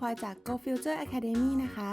พลอยจาก Go Future Academy นะคะ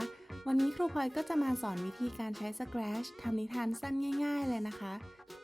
วันนี้ครูพลอยก็จะมาสอนวิธีการใช้ Scratch ทำนิทานสั้นง่าย ๆ เลยนะคะ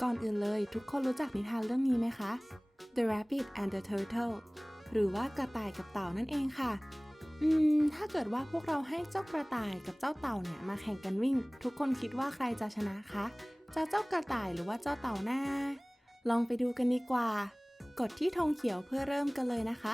ก่อนอื่นเลยทุกคนรู้จักนิทานเรื่องนี้ไหมคะ The Rabbit and the Turtle หรือว่ากระต่ายกับเต่านั่นเองค่ะ อืม ถ้าเกิดว่าพวกเราให้เจ้ากระต่ายกับเจ้าเต่าเนี่ยมาแข่งกันวิ่ง ทุกคนคิดว่าใครจะชนะคะ จะเจ้ากระต่ายหรือว่าเจ้าเต่าหน้า ลองไปดูกันดีกว่า กดที่ธงเขียวเพื่อเริ่มกันเลยนะคะ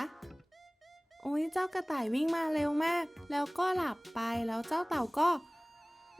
โอ้ยเจ้ากระต่ายวิ่งมาเร็วมาก แล้วก็หลับไปแล้วเจ้าเต่าก็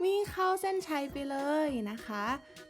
วิ่งเข้าเส้นชัยไปเลยนะคะ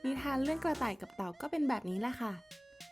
นิทานเรื่องกระต่ายกับเต่าก็เป็นแบบนี้แหละค่ะ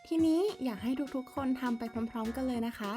ทีนี้อยากให้ทุกๆ คนทำไปพร้อม ๆ กันเลยนะคะ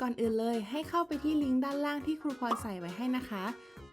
ก่อนอื่นเลยให้เข้าไปที่ลิงก์ด้านล่างที่ครูพลอยใส่ไว้ให้นะคะ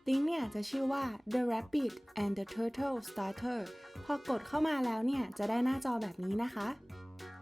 ลิงก์เนี่ยจะชื่อว่า The Rabbit and the Turtle Starter พอกดเข้ามาแล้วเนี่ยจะได้หน้าจอแบบนี้นะคะ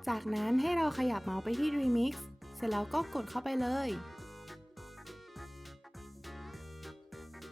จากนั้นให้เราขยับเมาส์ไปที่ Remix เสร็จแล้วก็กดเข้าไปเลย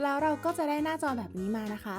แล้วเราก็จะได้หน้าจอแบบนี้มานะคะ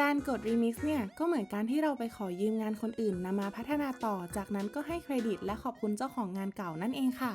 การกด Remix เนี่ยก็เหมือนการที่เราไปขอยืมงานคนอื่นนำมาพัฒนาต่อ จากนั้นก็ให้เครดิต และขอบคุณเจ้าของงานเก่านั่นเองค่ะ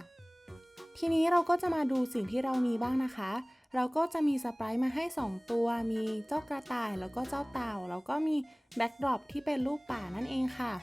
ทีนี้เราก็จะมาดูสิ่งที่เรามีบ้างนะคะ เราก็จะมีสปรท์มาให้ 2 ตัว มีเจ้ากระต่ายแล้วก็เจ้าเต่า แล้วก็มีแบ็กดรอปที่เป็นรูปป่านั่นเองค่ะ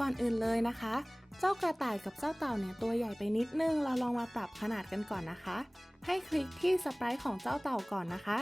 ก่อนอื่นเลยนะคะ เจ้ากระต่ายกับเจ้าเต่าเนี่ยตัวใหญ่ไปนิดนึง เราลองมาปรับขนาดกันก่อนนะคะ ให้คลิกที่สไปรท์ของเจ้าเต่าก่อนนะคะ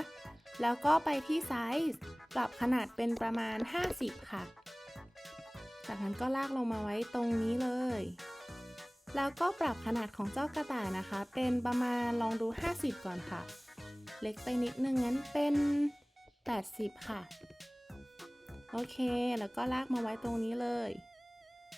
แล้วก็ไปที่ไซส์ปรับขนาดเป็นประมาณ 50 ค่ะ จากนั้นก็ลากลงมาไว้ตรงนี้เลย แล้วก็ปรับขนาดของเจ้ากระต่ายนะคะ เป็นประมาณลองดู 50 ก่อนค่ะ เล็กไปนิดนึงงั้นเป็น 80 ค่ะ โอเค แล้วก็ลากมาไว้ตรงนี้เลย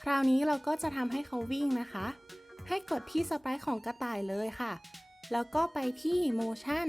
คราวนี้เราก็จะทำให้เขาวิ่งนะคะ ให้กดที่สไปรท์ของกระต่ายเลยค่ะ แล้วก็ไปที่ motion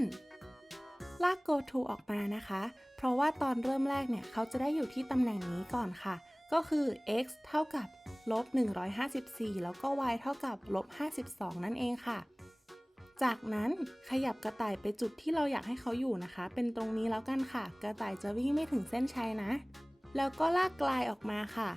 ลาก go to ออกมานะคะ เพราะว่าตอนเริ่มแรกเนี่ยเขาจะได้อยู่ที่ตำแหน่งนี้ก่อนค่ะ ก็คือ x เท่ากับลบ154 แล้วก็ y เท่ากับลบ52 นั่นเองค่ะ จากนั้นขยับกระต่ายไปจุดที่เราอยากให้เขาอยู่นะคะ เป็นตรงนี้แล้วกันค่ะ กระต่ายจะวิ่งไม่ถึงเส้นชัยนะ แล้วก็ลากกลายออกมาค่ะ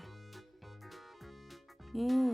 นี่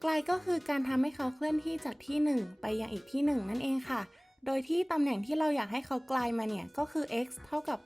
ไกลก็คือการทำให้เขาเคลื่อนที่จากที่ 1 ไปยังอีกที่ 1 นั่นเองค่ะ โดยที่ตำแหน่งที่เราอยากให้เขาไกลมาเนี่ย ก็คือ x เท่ากับ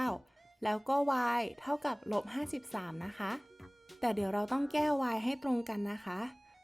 99 แล้วก็ y เท่ากับลบ53 นะคะ แต่เดี๋ยวเราต้องแก้ y ให้ตรงกันนะคะ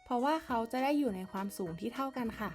เพราะว่าเขาจะได้อยู่ในความสูงที่เท่ากันค่ะ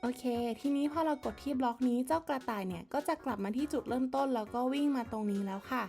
โอเค ทีนี้พอเรากดที่บล็อกนี้เจ้ากระต่ายเนี่ย ก็จะกลับมาที่จุดเริ่มต้น แล้วก็วิ่งมาตรงนี้แล้วค่ะ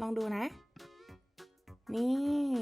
ลองดูนะ นี่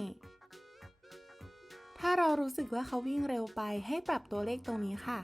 ถ้าเรารู้สึกว่าเขาวิ่งเร็วไปให้ปรับตัวเลขตรงนี้ค่ะ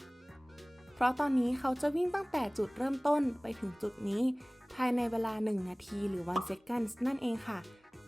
เพราะตอนนี้เขาจะวิ่งตั้งแต่จุดเริ่มต้นไปถึงจุดนี้ ภายในเวลา 1 นาทีหรือ 1 second นั่นเองค่ะ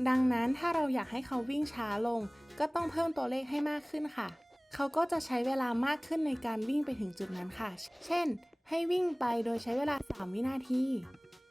ดังนั้นถ้าเราอยากให้เขาวิ่งช้าลง ก็ต้องเพิ่มตัวเลขให้มากขึ้นค่ะ เขาก็จะใช้เวลามากขึ้นในการวิ่งไปถึงจุดนั้นค่ะ เช่น ให้วิ่งไปโดยใช้เวลา 3 วินาที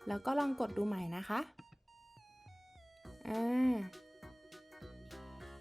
แล้วก็ลองกดดูใหม่นะคะ อ่า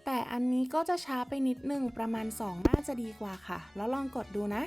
แต่อันนี้ก็จะช้าไปนิดนึงประมาณ 2 น่าจะดีกว่าค่ะ แล้วลองกดดูนะ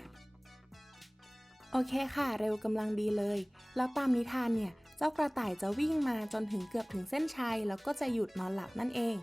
โอเคค่ะ เร็วกำลังดีเลย แล้วตามนิทานเนี่ย เจ้ากระต่ายจะวิ่งมาจนถึงเกือบถึงเส้นชัย แล้วก็จะหยุดนอนหลับนั่นเอง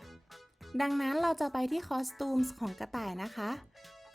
ดังนั้นเราจะไปที่คอสตูมของกระต่ายนะคะ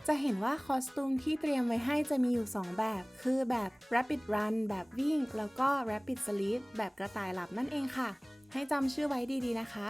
จะเห็นว่าคอสตูมที่เตรียมไว้ให้จะมีอยู่ 2 แบบ คือแบบ Rapid Run แบบวิ่ง แล้วก็ Rapid Sleep แบบกระต่ายหลับนั่นเองค่ะ ให้จำชื่อไว้ดีๆนะคะ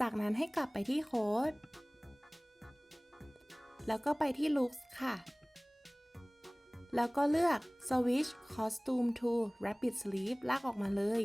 จากนั้นให้กลับไปที่โค้ดแล้วก็ไปที่ Looks ค่ะ แล้วก็เลือก Switch Costume to Rapid Sleep ลากออกมาเลย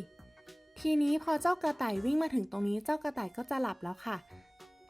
ทีนี้พอเจ้ากระต่ายวิ่งมาถึงตรงนี้เจ้ากระต่ายก็จะหลับแล้วค่ะ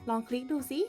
ลองคลิกดูสิ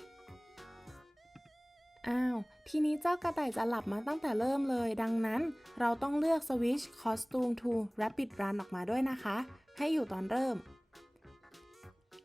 อ้าว ทีนี้เจ้ากระต่ายจะหลับมาตั้งแต่เริ่มเลย ดังนั้นเราต้องเลือก Switch Costume to Rapid Run ออกมาด้วยนะคะ ให้อยู่ตอนเริ่ม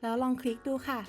แล้วลองคลิกดูค่ะ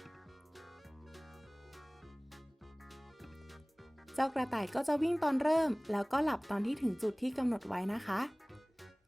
เจ้ากระต่ายก็จะวิ่งตอนเริ่ม แล้วก็หลับตอนที่ถึงจุดที่กำหนดไว้นะคะ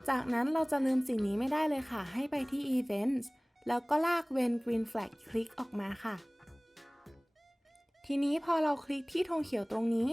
จากนั้นเราจะลืมสิ่งนี้ไม่ได้เลยค่ะ ให้ไปที่ Events แล้วก็ลาก When Green Flag คลิกออกมาค่ะ ทีนี้พอเราคลิกที่ธงเขียวตรงนี้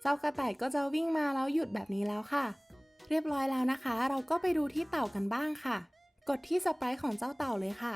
เจ้ากระต่ายก็จะวิ่งมาแล้วหยุดแบบนี้แล้วค่ะ เรียบร้อยแล้วนะคะ เราก็ไปดูที่เต่ากันบ้างค่ะ กดที่สไปร์ของเจ้าเต่าเลยค่ะ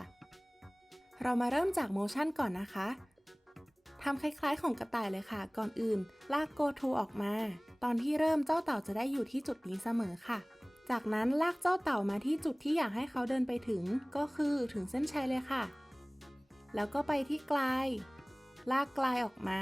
เรามาเริ่มจากโมชั่นก่อนนะคะทำคล้ายๆ ของกระต่ายเลยค่ะ ก่อนอื่น ลาก go to ออกมา ตอนที่เริ่มเจ้าเต่าจะได้อยู่ที่จุดนี้เสมอค่ะ จากนั้นลากเจ้าเต่ามาที่จุดที่อยากให้เขาเดินไปถึง ก็คือถึงเส้นชัยเลยค่ะ แล้วก็ไปที่ไกล ลากไกลออกมา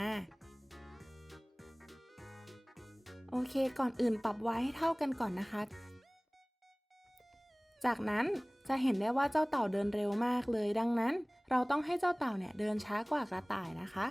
โอเค ก่อนอื่นปรับไว้ให้เท่ากันก่อนนะคะ จากนั้นจะเห็นได้ว่าเจ้าเต่าเดินเร็วมากเลย ดังนั้น เราต้องให้เจ้าเต่าเนี่ยเดินช้ากว่ากระต่ายนะคะ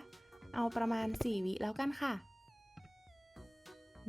เอาประมาณ 4 วิแล้วกันค่ะ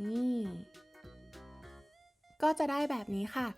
นี่ ก็จะได้แบบนี้ค่ะ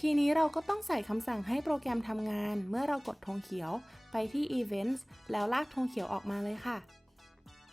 ทีนี้เราก็ต้องใส่คำสั่งให้โปรแกรมทำงาน เมื่อเรากดธงเขียวไปที่ Events แล้วลากธงเขียวออกมาเลยค่ะ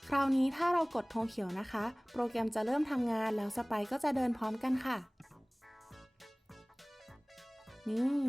คราวนี้ถ้าเรากดธงเขียวนะคะ โปรแกรมจะเริ่มทำงานแล้วสไปก็จะเดินพร้อมกันค่ะ นี่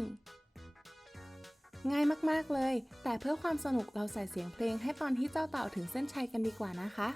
ง่ายมากๆเลย แต่เพื่อความสนุกเราใส่เสียงเพลงให้ตอนที่เจ้าเต่าถึงเส้นชัยกันดีกว่านะคะ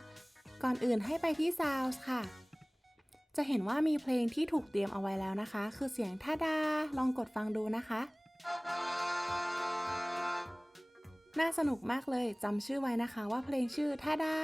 ก่อนอื่นให้ไปที่ Sounds ค่ะ จะเห็นว่ามีเพลงที่ถูกเตรียมเอาไว้แล้วนะคะ คือเสียงท่าดา ลองกดฟังดูนะคะ น่าสนุกมากเลยจำชื่อไว้นะคะ ว่าเพลงชื่อท่าดา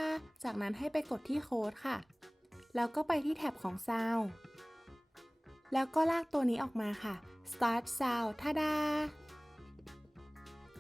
จากนั้นให้ไปกดที่โค้ดค่ะ แล้วก็ไปที่แท็บของ Sound แล้วก็ลากตัวนี้ออกมาค่ะ Start Sound ท่าดา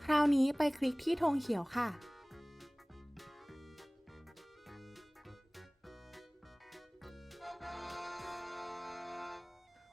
คราวนี้ไปคลิกที่ธงเขียวค่ะ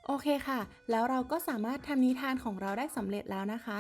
โอเคค่ะ แล้วเราก็สามารถทำนิทานของเราได้สำเร็จแล้วนะคะ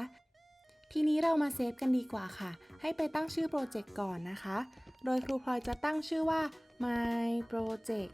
ทีนี้เรามาเซฟกันดีกว่าค่ะ ให้ไปตั้งชื่อโปรเจกต์ก่อนนะคะ โดยครูพลอยจะตั้งชื่อว่า my project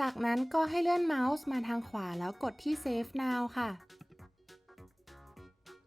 จากนั้นก็ให้เลื่อนเมาส์มาทางขวาแล้วกดที่ save now ค่ะ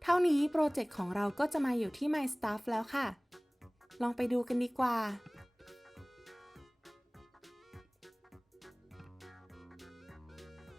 เท่านี้โปรเจกต์ของเราก็จะมาอยู่ที่ my stuff แล้วค่ะ ลองไปดูกันดีกว่า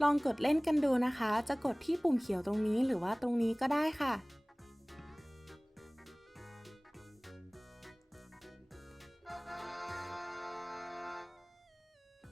ลองกดเล่นกันดูนะคะ จะกดที่ปุ่มเขียวตรงนี้หรือว่าตรงนี้ก็ได้ค่ะ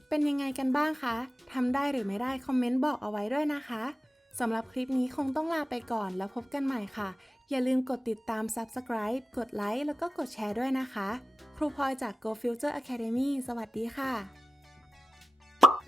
เป็นยังไงกันบ้างคะ ทำได้หรือไม่ได้คอมเมนต์บอกเอาไว้ด้วยนะคะ สำหรับคลิปนี้คงต้องลาไปก่อนแล้วพบกันใหม่ค่ะ อย่าลืมกดติดตาม Subscribe กดไลค์แล้วก็กดแชร์ด้วยนะคะ ครูพลอยจาก Go Future Academy สวัสดีค่ะ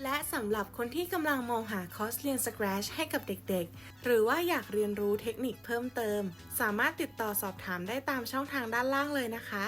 และสำหรับคนที่กำลังมองหาคอร์สเรียน Scratch ให้กับเด็กๆ หรือว่าอยากเรียนรู้เทคนิคเพิ่มเติม สามารถติดต่อสอบถามได้ตามช่องทางด้านล่างเลยนะคะ